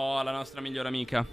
Oh, la nostra migliore amica.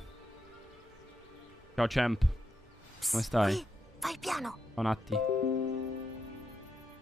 Ciao, Champ. Come stai? Qui, fai piano. Ciao, Natti.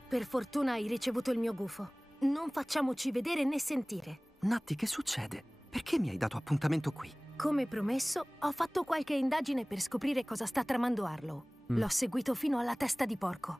Per fortuna hai ricevuto il mio gufo. Non facciamoci vedere né sentire. Natti, che succede? Perché mi hai dato appuntamento qui? Come promesso, ho fatto qualche indagine per scoprire cosa sta tramando Arlo. Mm. L'ho seguito fino alla testa di porco.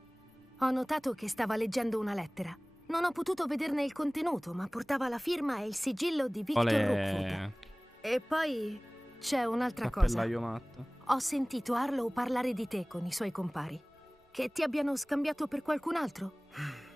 Ho notato che stava leggendo una lettera. Non ho potuto vederne il contenuto, ma portava la firma e il sigillo di Victor Rookwood. E poi c'è un'altra cosa. Matto. Ho sentito Arlo parlare di te con i suoi compari. Che ti abbiano scambiato per qualcun altro?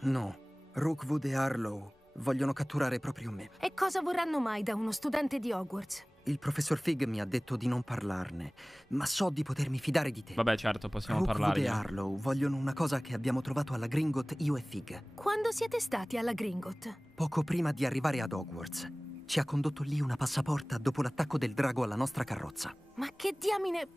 No, Rookwood e Harlow vogliono catturare proprio me. E cosa vorranno mai da uno studente di Hogwarts? Il professor Fig mi ha detto di non parlarne, ma so di potermi fidare di te. Vabbè, certo, possiamo Rookwood parlarne. e Harlow vogliono una cosa che abbiamo trovato alla Gringot io e Fig. Quando siete stati alla Gringot? Poco prima di arrivare ad Hogwarts. Ci ha condotto lì una passaporta dopo l'attacco del drago alla nostra carrozza. Ma che diamine...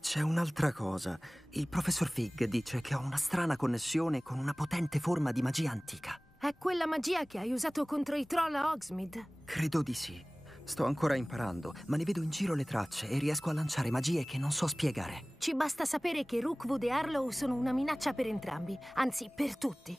C'è un'altra cosa. Il professor Fig dice che ho una strana connessione con una potente forma di magia antica. È quella magia che hai usato contro i troll a Hogsmeade? Credo di sì. Sto ancora imparando, ma ne vedo in giro le tracce e riesco a lanciare magie che non so spiegare. Ci basta sapere che Rookwood e Harlow sono una minaccia per entrambi, anzi per tutti.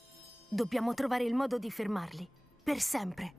Dobbiamo trovare il modo di fermarli, per sempre.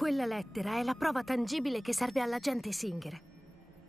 Quella lettera è la prova tangibile che serve all'agente Singer.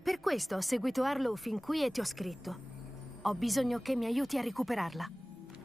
Per questo ho seguito Harlow fin qui e ti ho scritto. Ho bisogno che mi aiuti a recuperarla.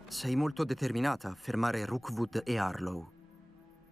Sei molto determinata a fermare Rookwood e Harlow.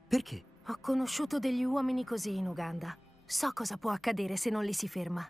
Perché? Ho conosciuto degli uomini così in Uganda. So cosa può accadere se non li si ferma.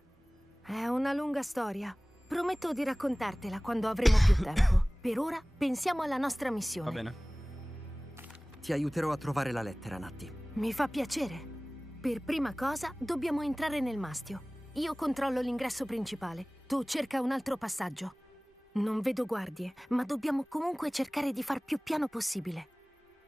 È una lunga storia. Prometto di raccontartela quando avremo più tempo. Per ora pensiamo alla nostra missione. Va bene. Ti aiuterò a trovare la lettera, Natti. Mi fa piacere. Per prima cosa dobbiamo entrare nel mastio. Io controllo l'ingresso principale. Tu cerca un altro passaggio. Non vedo guardie, ma dobbiamo comunque cercare di far più piano possibile.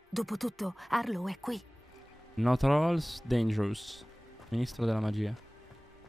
Dopotutto, Arlo è qui. No trolls dangerous. Ministro della magia.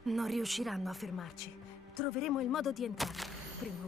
Non riusciranno a fermarci. Troveremo il modo di entrare.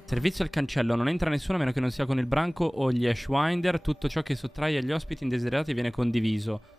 Servizio al cancello. Non entra nessuno a meno che non sia con il branco o gli Ashwinder. Tutto ciò che sottrai agli ospiti indesiderati viene condiviso.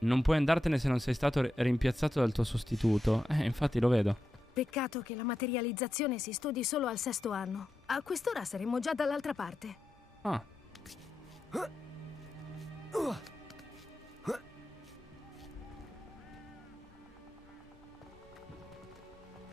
Non puoi andartene se non sei stato ri- rimpiazzato dal tuo sostituto. Eh, infatti lo vedo. Peccato che la materializzazione si studi solo al sesto anno. A quest'ora saremmo già dall'altra parte. Ah.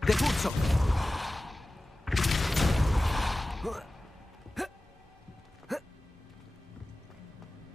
Depulso!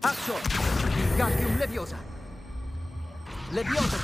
Azzo! Gallium Leviosa! Leviosa!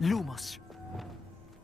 Lumos!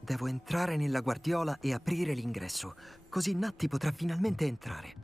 Devo entrare nella guardiola e aprire l'ingresso, così Natti potrà finalmente entrare.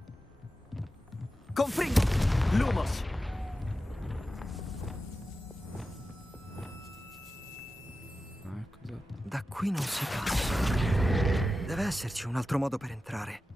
Confringo! Lumos! Ah. Da qui non si passa. Deve esserci un altro modo per entrare.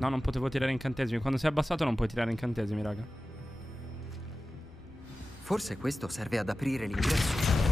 No, non potevo tirare incantesimi. Quando sei abbassato non puoi tirare incantesimi, raga. Forse questo serve ad aprire l'ingresso.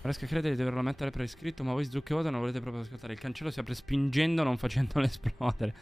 Fresca crede di doverlo mettere per iscritto, ma voi zucchevoto non volete proprio ascoltare. Il cancello si apre spingendo, non facendolo esplodere.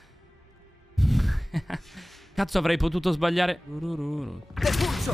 Cazzo, avrei potuto sbagliare. Urururu. Depulso!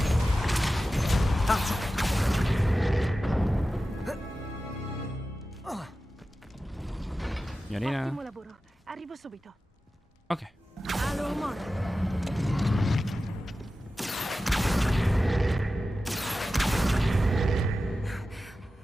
Azzo! Signorina. Ottimo lavoro. Arrivo subito. Ok.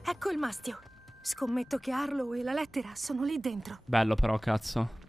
Ecco il mastio. Scommetto che Arlo e la lettera sono lì dentro. Bello però, cazzo.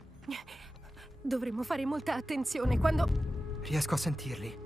Dovremmo fare molta attenzione quando... Riesco a sentirli.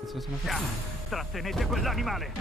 Cazzo fa? Trattenete quell'animale!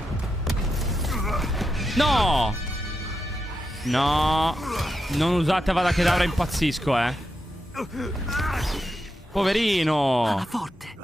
No! No! Non usate Vada Kedavra, impazzisco, eh. Poverino! Ah, forte!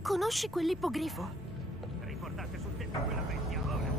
Conosci quell'ippogrifo? Riportate sul tetto quella bestia ora!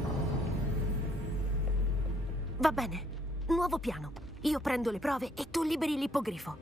Va bene. Nuovo piano. Io prendo le prove e tu liberi l'ippogrifo.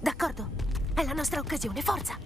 D'accordo? È la nostra occasione, forza!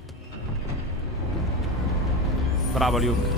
Bravo, Luke.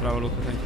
Bravo Luca, dai.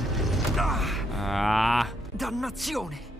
Ah. Dannazione!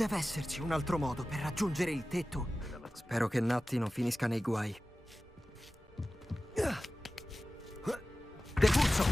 Deve esserci un altro modo per raggiungere il tetto. Spero che Natti non finisca nei guai. Depulso!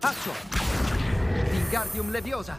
Accio! Wingardium Leviosa!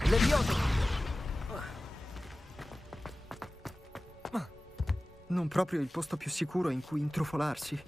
Levioso! Non proprio il posto più sicuro in cui intrufolarsi.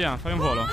Oh, zia, fai un volo.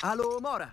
Alo, Mora!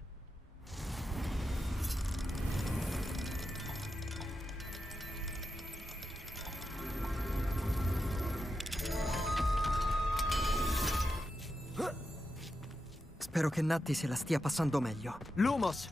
Spero che Natti se la stia passando meglio. Lumos!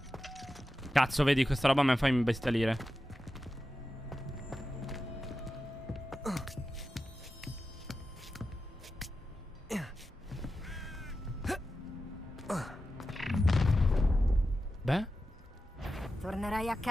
Cazzo, vedi, questa roba mi fa imbestialire.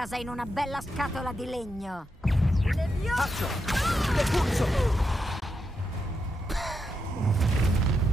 Casa in una bella scatola di legno. Accio! Depulso!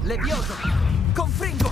Levioso! Confringo!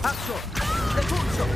Accio! Depulso!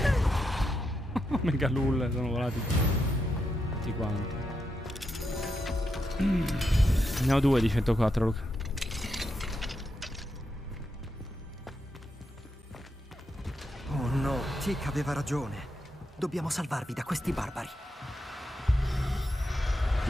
mega lull, sono volati tutti quanti. Ne ho due di 104, Luca. Tick aveva ragione. Dobbiamo salvarvi da questi barbari.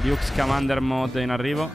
Dukes Commander mod in arrivo.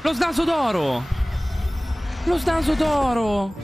Lo snaso d'oro! Lo snaso d'oro!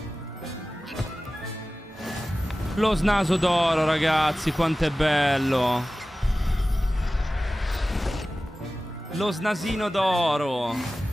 Lo snaso d'oro, ragazzi, quanto è bello! Lo snasino d'oro!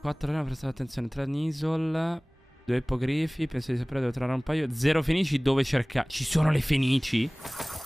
4 arena, prestate attenzione, 3 Nisol, 2 ippogrifi, penso di sapere dove trovare un paio, 0 fenici, dove cercare? Ci sono le fenici?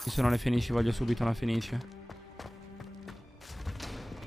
Ci sono le fenici, voglio subito una fenice.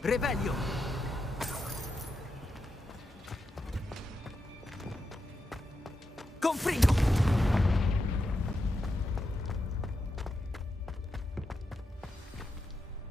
Revelio! Confringo!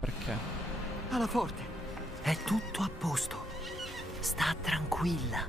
Perché? Alla forte! È tutto a posto. Sta tranquilla.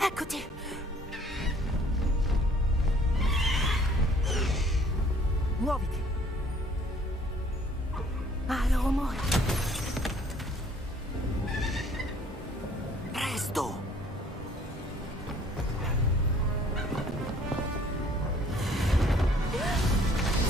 Eccoti! Muoviti! Alo, Mora.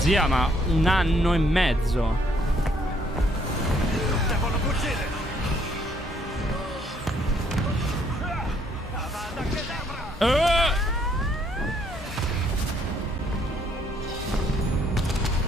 Zia, ma un anno e mezzo. Eh!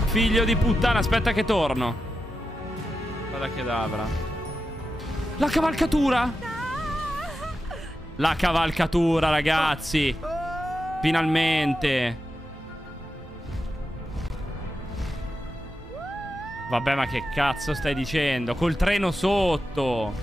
Figlio di puttana, aspetta che torno. Vada che dabra. La cavalcatura! La cavalcatura, ragazzi. Finalmente. Vabbè, ma che cazzo stai dicendo? Col treno sotto.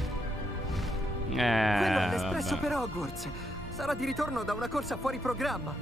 Eh, Quello è l'espresso per Hogwarts. Sarà di ritorno da una corsa fuori programma.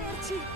Merci.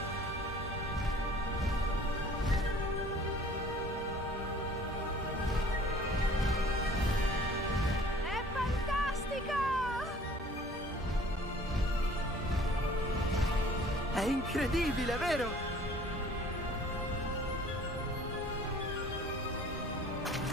È incredibile, vero?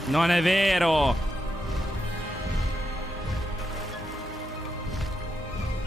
Non è vero!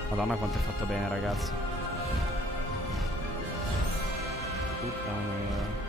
Madonna quanto è fatto bene ragazzi. Puttana.